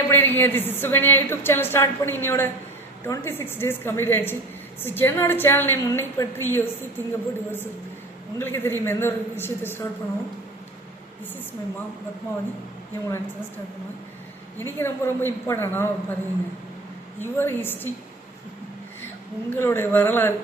எப்படி இருக்கீங்க? This is Sukanya YouTube channel start பண்ணி இன்னையோட டுவெண்ட்டி சிக்ஸ் டேஸ் கம்ப்ளீட் ஆயிடுச்சு. ஸோ என்னோட சேனல் நேம் உன்னை பற்றி யோசி திங்க போட்டு வருஷம் உங்களுக்கே தெரியும் எந்த ஒரு விஷயத்தை ஸ்டார்ட் பண்ணுவோம்? This is my mom Padmavathi. இவங்களை நினச்சி ஸ்டார்ட் பண்ணுவேன். இன்றைக்கி ரொம்ப ரொம்ப இம்பார்ட்டண்டாக பாருங்க. யுவர் ஹிஸ்ட்ரி உங்களுடைய வரலாறு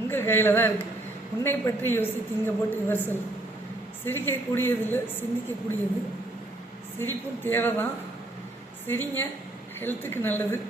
உங்கள் கையில் தான் இருக்குது உன்னை பற்றி யோசி திங்க போட்டு இவர் சொல். சிரிக்கக்கூடியது இல்லை சிந்திக்கக்கூடியது. சிரிப்பும் தேவை தான் சிரிங்க. ஹெல்த்துக்கு நல்லது.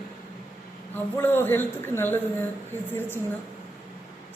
அவ்வளோ ஹெல்த்துக்கு நல்லதுங்க. இது சிரிச்சிங்கன்னா.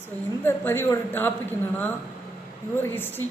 ஸோ இந்த பதிவோட டாபிக் என்னன்னா யுவர் ஹிஸ்ட்ரி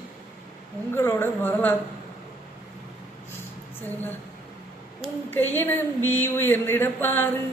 உங்களோட வரலாறு. சரிங்களா? உன் கையை நம்பி உயர்ந்திடப்பாரு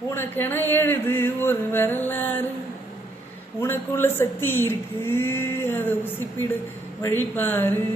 உனக்கென எழுது ஒரு வரலாறு. உனக்குள்ள சக்தி இருக்கு. அதை உசிப்பிட வழிபாரு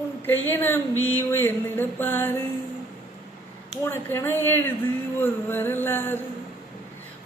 உன் கையை நம்பி உயர்ந்திட பாரு. உனக்கென எழுது ஒரு வரலாறு.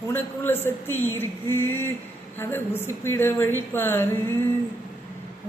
உனக்குள்ள சக்தி இருக்கு அதை உசிப்பிட வழிபாரு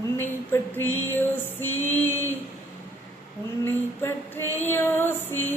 உன்னை பற்றி யோசி உன்னை பற்றி யோசி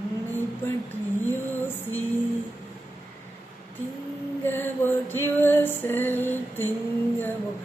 உன்னை பற்றி யோசி. திங்க about yourself, think about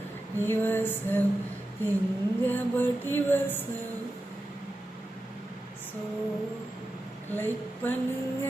yourself, think about yourself. Like பண்ணுங்க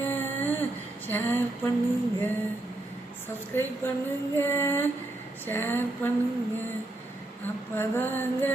ஷேர் பண்ணுங்க சப்ஸ்கிரைப் பண்ணுங்க ஷேர் பண்ணுங்க. அப்பதாங்க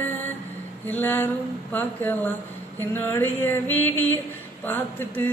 எல்லாரும் பார்க்கலாம். என்னுடைய வீடியோ பார்த்துட்டு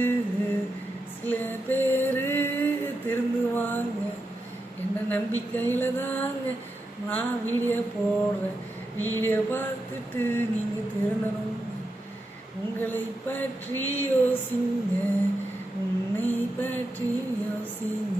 சில பேர் திருந்துவாங்க. என்ன நம்பிக்கையில் தாங்க நான் வீடியோ போடுறேன் பார்த்துட்டு நீங்கள் திருந்தணும் உங்களை பற்றி யோசிங்க. உன்னை பற்றி யோசிங்க.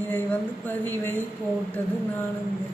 இதை வந்து பதிவை போட்டது நானுங்க.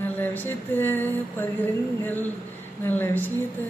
நல்ல விஷயத்த பகிருங்கள். நல்ல விஷயத்த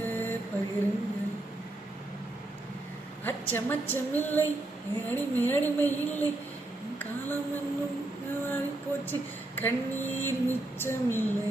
பகிருங்கள். அச்சமச்சம் இல்லை அடிமை அடிமை இல்லை. காலம் என்னும் போச்சு. கண்ணீர் மிச்சம் இல்லை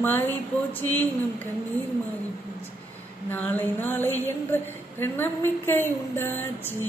மாறி போச்சு நம் கண்ணீர் மாறி போச்சு நாளை நாளை என்ற நம்பிக்கை உண்டாச்சு.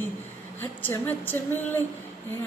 அச்சம் அச்சம் இல்லை.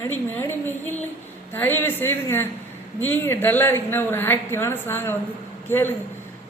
அடிமை அடிமை இல்லை. தயவு செய்துங்க. நீங்கள் டல்லாக இருக்கீங்கன்னா ஒரு ஆக்டிவான சாங்கை வந்து கேளுங்க.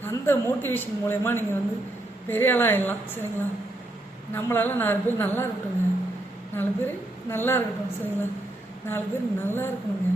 அந்த மோட்டிவேஷன் மூலயமா நீங்கள் வந்து பெரிய ஆளாக ஆயிடலாம். சரிங்களா? நம்மளால நாலு பேர் நல்லா இருக்கட்டுங்க நாலு பேர் நல்லா இருக்கட்டும். சரிங்களா? நாலு பேர் நல்லா இருக்கணுங்க.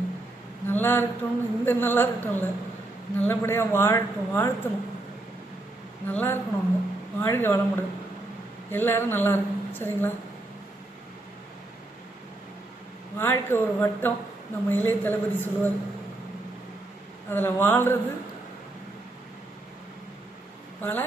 நல்லா இருக்கட்டும் இந்த நல்லா இருக்கட்டும்ல. நல்லபடியாக வாழட்டும் வாழ்த்தணும். நல்லா இருக்கணும் வாழ்க வளமுடன். எல்லாரும் நல்லா இருக்கணும். சரிங்களா? வாழ்க்கை ஒரு வட்டம் நம்ம இளைய தளபதி சொல்லுவார். அதில் வாழ்கிறது பல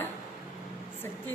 சக்தி.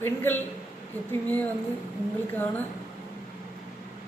பெண்கள் எப்பயுமே வந்து உங்களுக்கான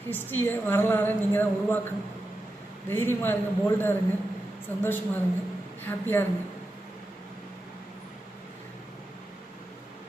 ஹிஸ்ட்ரியை வரலாறை நீங்கள் தான் உருவாக்கணும். தைரியமாக இருங்க போல்டாக இருங்க சந்தோஷமாக இருங்க ஹாப்பியாக இருங்க.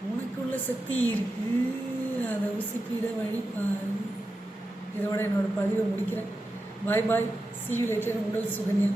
உனக்குள்ள சக்தி இருக்கு. அதை உசிப்பிட வழிபாரு இதோட என்னோட பதிவை முடிக்கிறேன். பாய் பாய் சியூ லேட்டர் உங்கள் சுகன்யா.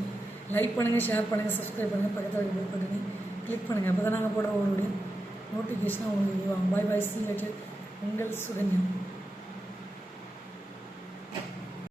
லைக் பண்ணுங்கள் ஷேர் பண்ணுங்கள் சப்ஸ்கிரைப் பண்ணுங்கள் பக்கத்தில் பெல் பண்ணுங்கள் கிளிக் பண்ணுங்கள் அப்போ தான் நாங்கள் போடுற ஒரு நோட்டிஃபிகேஷனாக உங்களுக்கு பாய் பாய் சி லேட்டர் உங்கள் சுகன்யா.